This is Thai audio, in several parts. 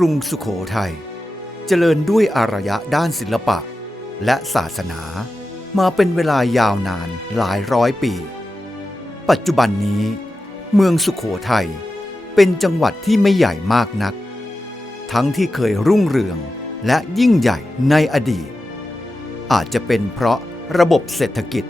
กรุงสุขโขทัย เจริญด้วยอารยะด้านศิลปะ และศาสนามาเป็นเวลายาวนานหลายร้อยปี ปัจจุบันนี้ เมืองสุขโขทัยเป็นจังหวัดที่ไม่ใหญ่มากนัก ทั้งที่เคยรุ่งเรืองและยิ่งใหญ่ในอดีต อาจจะเป็นเพราะระบบเศรษฐกิจ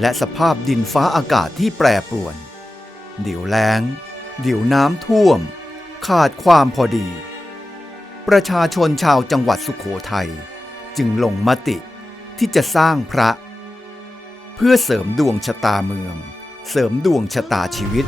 และสภาพดินฟ้าอากาศที่แปรปรวน เดี๋ยวแล้ง เดี๋ยวน้ำท่วม ขาดความพอดี ประชาชนชาวจังหวัดสุขโขทัยจึงลงมติที่จะสร้างพระ เพื่อเสริมดวงชะตาเมือง เสริมดวงชะตาชีวิต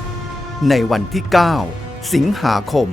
ในวันที่ 9 สิงหาคม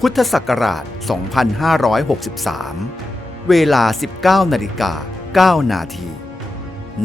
พุทธศักราช 2563 เวลา 19นาฬิกา9นาที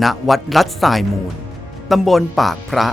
ณวัดลัดทรายมูล ตำบลปากพระ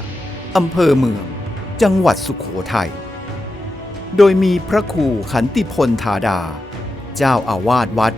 อำเภอเมือง จังหวัดสุขโขทัย โดยมีพระครูขันติพลธาดา เจ้าอาวาสวัด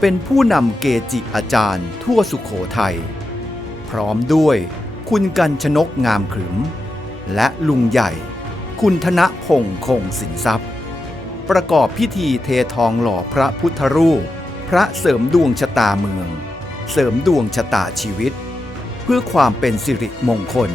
เป็นผู้นำเกจิอาจารย์ทั่วสุขโขทัย พร้อมด้วยคุณกันชนกงามขึม และลุงใหญ่ คุณธนพงษ์คงสินทรัพย์ ประกอบพิธีเททองหล่อพระพุทธรูป พระเสริมดวงชะตาเมือง เสริมดวงชะตาชีวิต เพื่อความเป็นสิริมงคล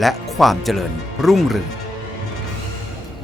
และความเจริญรุ่งเรือง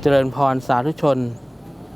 เจริญพรสาธุชน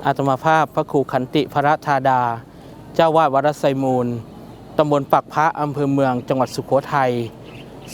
อาตมาภาพพระครูขันติพระธาดา เจ้าวาดวัดรัศไซมูลตำบลปักพระอำเภอเมืองจังหวัดสุโขทัย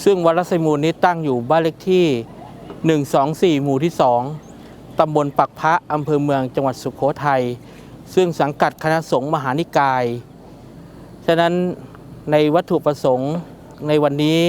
ซึ่งวัดรัศไซมูลนี้ตั้งอยู่บ้านเลขที่ 124 หมู่ที่ 2 ตำบลปักพระอำเภอเมืองจังหวัดสุโขทัย ซึ่งสังกัดคณะสงฆ์มหานิกาย ฉะนั้นในวัตถุประสงค์ในวันนี้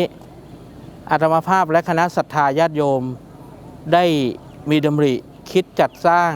อาตมาภาพและคณะศรัทธาญาติโยมได้มีดำริ คิดจัดสร้าง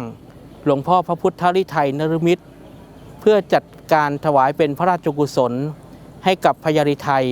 หลวงพ่อพระพุทธลิไทยนรมิตร เพื่อจัดการถวายเป็นพระราชกุศลให้กับพญาลิไทย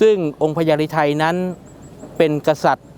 ซึ่งองค์พญาลิไทยนั้นเป็นกษัตริย์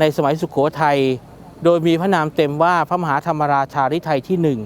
ในสมัยสุขโขทัย โดยมีพระนามเต็มว่าพระมหาธรรมราชาลิไทยที่หนึ่ง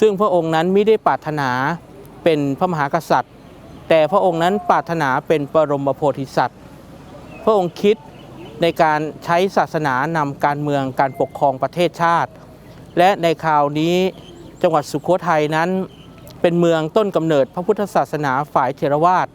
ซึ่งพระองค์นั้นไม่ได้ปรารถนาเป็นพระมหากษัตริย์ แต่พระองค์นั้นปรารถนาเป็นปรมโพธิสัตว์ พระองค์คิด ในการใช้ศาสนานำการเมืองการปกครองประเทศชาติ และในคราวนี้จังหวัดสุโขทัยนั้น เป็นเมืองต้นกำเนิดพระพุทธศาสนาฝ่ายเทรวาส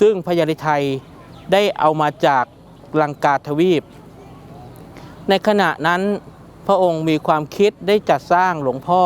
ซึ่งพญาลิไทยได้เอามาจากลังกาทวีป ในขณะนั้นพระองค์มีความคิดได้จัดสร้างหลวงพ่อ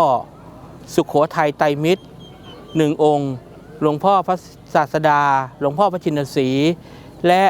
สุขโขทัยไตรมิตรหนึ่งองค์ หลวงพ่อพระศาสดา หลวงพ่อพระชินสีและ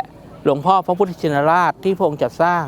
หลวงพ่อพระพุทธชินราชที่พระองค์จัดสร้าง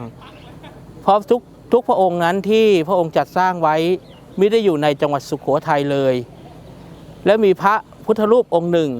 เพราะทุกทุกพระองค์นั้นที่พระองค์จัดสร้างไว้ไม่ได้อยู่ในจังหวัดสุขโขทัยเลย และมีพระพุทธรูปองค์หนึ่ง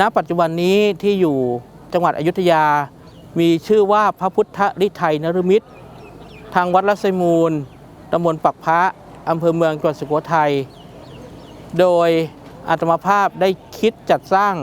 ณ ปัจจุบันนี้ที่อยู่จังหวัดอยุธยา มีชื่อว่าพระพุทธลิไทยนรมิตร ทางวัดรัศมูลตำบลปักพระอำเภอเมืองจังหวัดสุโขทัย โดยอาตมาภาพได้คิดจัดสร้าง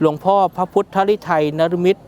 หลวงพ่อพระพุทธลิไทยนรมิตร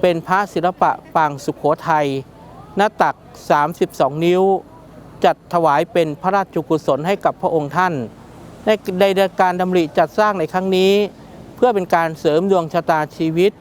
เป็นพระศิลปะปางสุขโขทัยหน้าตัก 32 นิ้ว จัดถวายเป็นพระราชกุศลให้กับพระองค์ท่านในในการดำริจัดสร้างในครั้งนี้ เพื่อเป็นการเสริมดวงชะตาชีวิต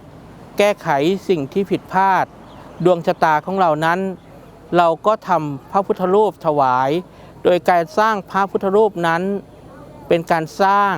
แก้ไขสิ่งที่ผิดพลาด ดวงชะตาของเรานั้น เราก็ทำพระพุทธรูปถวาย โดยการสร้างพระพุทธรูปนั้น เป็นการสร้าง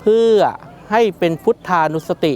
เพื่อให้เป็นพุทธานุสติ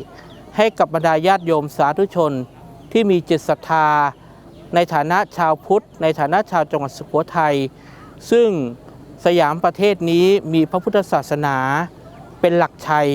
ให้กับบรรดาญาติโยมสาธุชนที่มีจิตศรัทธา ในฐานะชาวพุทธ ในฐานะชาวจังหวัดสุโขทัยซึ่งสยามประเทศนี้มีพระพุทธศาสนาเป็นหลักชัย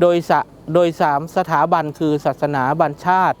โดยสโดยสามสถาบันคือศาสนาบัญชาติ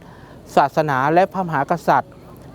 ศาสนาและพระมหากษัตริย์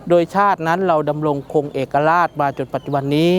โดยชาตินั้นเราดำรงคงเอกราชมาจนปัจจุบันนี้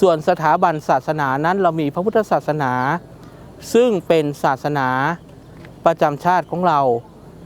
ส่วนสถาบันศาสนานั้นเรามีพระพุทธศาสนา ซึ่งเป็นศาสนา ประจำชาติของเรา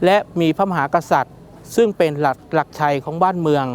และมีพระมหากษัตริย์ ซึ่งเป็นหลักหลักชัยของบ้านเมือง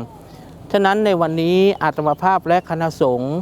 ฉะนั้นในวันนี้อาตมาภาพและคณะสงฆ์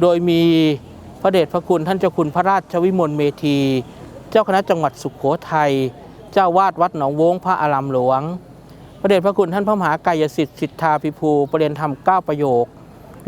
โดยมีพระเดชพระคุณท่านเจ้าคุณพระราชวิมลเมธี เจ้าคณะจังหวัดสุขโขทัยเจ้าวาดวัดหนองวงพระอารามหลวง พระเดชพระคุณท่านพระมหากายสิทธิ์สิทธาภิภูประเรียนธรรมเก้าประโยค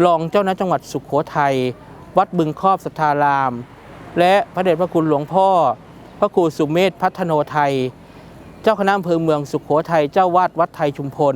รองเจ้าหน้าจังหวัดสุขโขทัยวัดบึงครอบสัทธาราม และพระเดชพระคุณหลวงพ่อ พระครูสุเมธพัฒโนไทย เจ้าคณะอำเภอเมืองสุขโขทัยเจ้าวาดวัดไทยชุมพล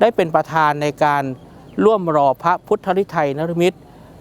ได้เป็นประธานในการร่วมรอพระพุทธลิไทยนรมิตร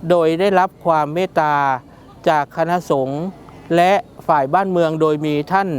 โดยได้รับความเมตตาจากคณะสงฆ์และฝ่ายบ้านเมืองโดยมีท่าน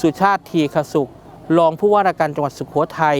สุชาติทีขสุข รองผู้ว่าราชการจังหวัดสุโขทัย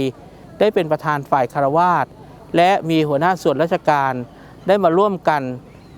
ได้เป็นประธานฝ่ายคารวาสและมีหัวหน้าส่วนราชการได้มาร่วมกัน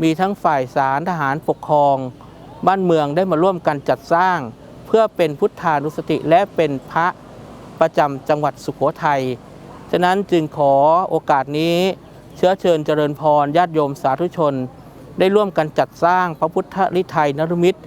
มีทั้งฝ่ายศาลทหารปกครอง บ้านเมืองได้มาร่วมกันจัดสร้าง เพื่อเป็นพุทธานุสติและเป็นพระประจำจังหวัดสุโขทัย ฉะนั้นจึงขอโอกาสนี้เชื้อเชิญเจริญพรญาติโยมสาธุชน ได้ร่วมกันจัดสร้างพระพุทธลิไทยนรมิตร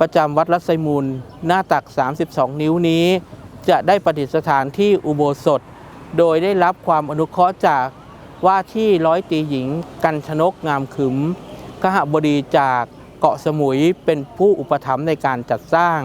ประจำวัดรัศมูล หน้าตัก 32 นิ้วนี้ จะได้ประดิษฐานที่อุโบสถ โดยได้รับความอนุเคราะห์จากว่าที่ร้อยตีหญิง กันชนกงามขึมขหบดีจาก เกาะสมุยเป็นผู้อุปถัมภ์ในการจัดสร้าง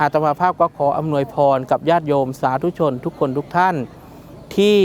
อาตมาภาพก็ขออำนวยพรกับญาติโยมสาธุชนทุกคนทุกท่าน ที่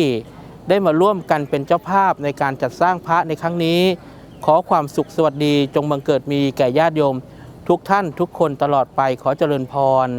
ได้มาร่วมกันเป็นเจ้าภาพในการจัดสร้างพระในครั้งนี้ ขอความสุขสวัสดีจงบังเกิดมีแก่ญาติโยม ทุกท่านทุกคนตลอดไปขอเจริญพร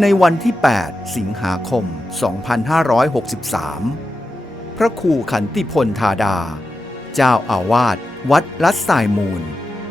ในวันที่ 8 สิงหาคม 2563 พระครูขันติพลธาดา เจ้าอาวาส วัดลัดสายมูล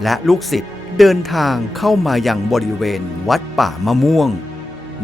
และลูกศิษย์เดินทางเข้ามายังบริเวณวัดป่ามะม่วง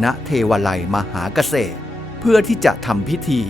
ณเทวไลมหาเกษตร เพื่อที่จะทำพิธี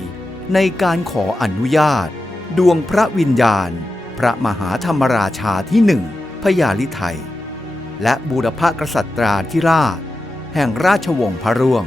ในการขออนุญาต ดวงพระวิญญาณ พระมหาธรรมราชาที่หนึ่งพญาลิไทย และบูรพกษัตราธิราช แห่งราชวงศ์พระร่วง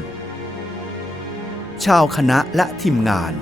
ชาวคณะและทีมงาน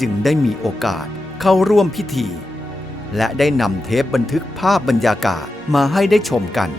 จึงได้มีโอกาสเข้าร่วมพิธี และได้นำเทปบันทึกภาพบรรยากาศมาให้ได้ชมกัน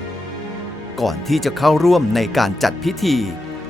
ก่อนที่จะเข้าร่วมในการจัดพิธี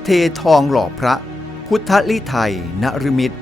เททองหล่อพระ พุทธลิไทยนรมิตร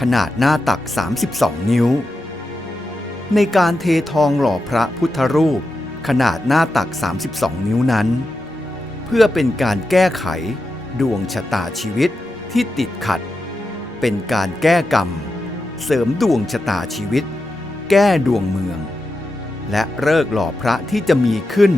ขนาดหน้าตัก 32 นิ้ว ในการเททองหล่อพระพุทธรูป ขนาดหน้าตัก 32 นิ้วนั้น เพื่อเป็นการแก้ไขดวงชะตาชีวิตที่ติดขัด เป็นการแก้กรรม เสริมดวงชะตาชีวิต แก้ดวงเมือง และเลิกหล่อพระที่จะมีขึ้น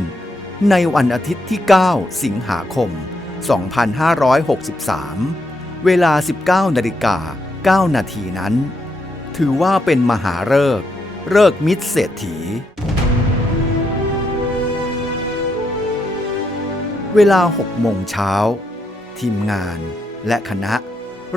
ในวันอาทิตย์ที่ 9 สิงหาคม 2563 เวลา 19นาฬิกา9นาทีนั้น ถือว่าเป็นมหาฤกษ์ฤกมิตรเศรษฐี เวลา6โมงเช้า ทีมงานและคณะ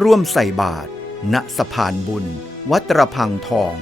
ร่วมใส่บาตรณสะพานบุญ วัดตรพังทอง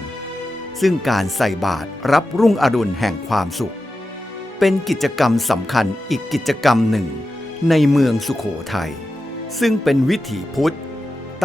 ซึ่งการใส่บาตรรับรุ่งอรุณแห่งความสุข เป็นกิจกรรมสำคัญอีกกิจกรรมหนึ่ง ในเมืองสุขโขทัยซึ่งเป็นวิถีพุทธ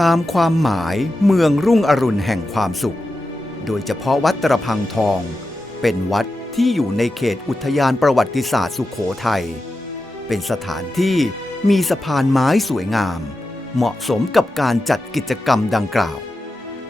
ตามความหมายเมืองรุ่งอรุณแห่งความสุข โดยเฉพาะวัดตระพังทอง เป็นวัดที่อยู่ในเขตอุทยานประวัติศาสตร์สุขโขทัยเป็นสถานที่มีสะพานไม้สวยงาม เหมาะสมกับการจัดกิจกรรมดังกล่าว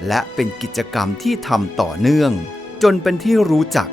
และเป็นกิจกรรมที่ทำต่อเนื่อง จนเป็นที่รู้จัก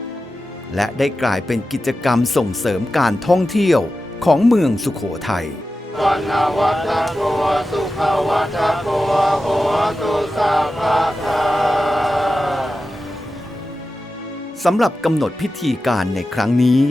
และได้กลายเป็นกิจกรรมส่งเสริมการท่องเที่ยวของเมืองสุขโขทัยสำหรับกำหนดพิธีการในครั้งนี้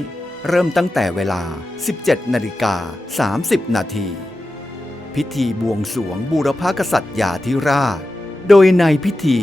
เริ่มตั้งแต่เวลา 17 นาฬิกา 30 นาที พิธีบวงสวงบูรพกษัตริยาธิราช โดยในพิธี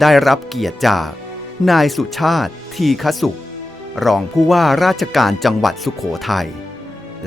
ได้รับเกียรติจากนายสุชาติทีคสุข รองผู้ว่าราชการจังหวัดสุขโขทัย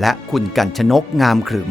และคุณกัญชนกงามขรึม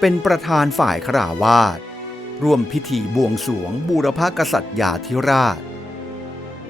เป็นประธานฝ่ายขราวาสร่วมพิธีบวงสวงบูรพกษัตริยาธิราช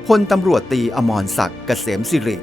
พลตำรวจตีอมรศักดิ์เกษมสิริ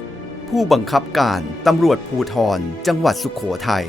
ผู้บังคับการตำรวจภูทรจังหวัดสุขโขทัย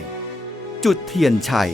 จุดเทียนชัย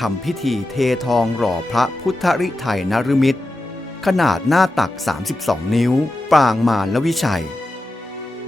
ทำพิธีเททองหล่อพระพุทธริไทยนรมิตร ขนาดหน้าตัก 32 นิ้ว ปรางมารและวิชัย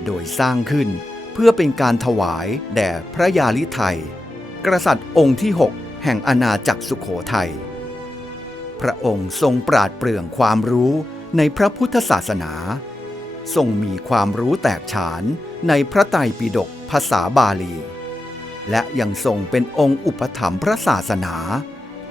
โดยสร้างขึ้นเพื่อเป็นการถวายแด่พระยาลิไทย กษัตริย์องค์ที่ 6 แห่งอาณาจักรสุขโขทัย พระองค์ทรงปราดเปรื่องความรู้ในพระพุทธศาสนา ทรงมีความรู้แตกฉานในพระไตรปิฎกภาษาบาลี และยังทรงเป็นองค์อุปถัมภ์พระศาสนา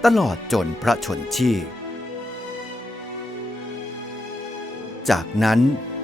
ตลอดจนพระชนชีพ จากนั้น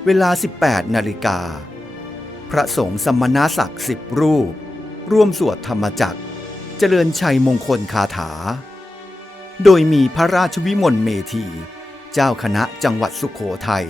เวลา 18 นาฬิกา พระสงฆ์สมณศักดิ์สิบรูป ร่วมสวดธรรมจักร เจริญชัยมงคลคาถา โดยมีพระราชวิมลเมธี เจ้าคณะจังหวัดสุขโขทัย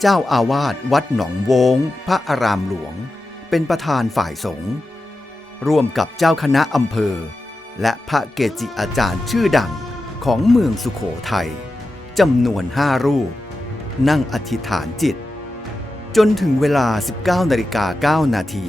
เจ้าอาวาสวัดหนองวง พระอารามหลวง เป็นประธานฝ่ายสงฆ์ ร่วมกับเจ้าคณะอำเภอ และพระเกจิอาจารย์ชื่อดังของเมืองสุขโขทัยจำนวนห้ารูป นั่งอธิษฐานจิต จนถึงเวลา 19นาฬิกา9นาที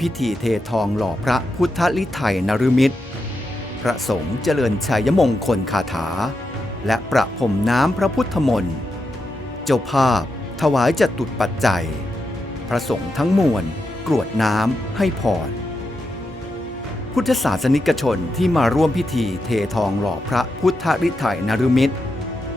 พิธีเททองหล่อพระพุทธลิไทยนฤมิตร พระสงฆ์เจริญชัยมงคลคาถา และประพรมน้ำพระพุทธมนต์เจ้าภาพถวายจตุดปัจจัย พระสงฆ์ทั้งมวลกรวดน้ำให้พร พุทธศาสนิกชนที่มาร่วมพิธีเททองหล่อพระพุทธฤทัยนฤมิตร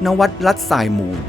ณ วัดลัดสายมูล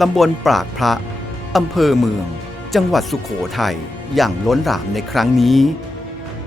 ตำบลปรากพระ อำเภอเมือง จังหวัดสุขโขทัยอย่างล้นหลามในครั้งนี้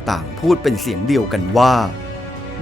ต่างพูดเป็นเสียงเดียวกันว่า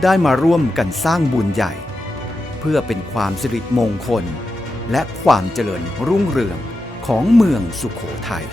ได้มาร่วมกันสร้างบุญใหญ่ เพื่อเป็นความสิริมงคล และความเจริญรุ่งเรืองของเมืองสุขโขทัย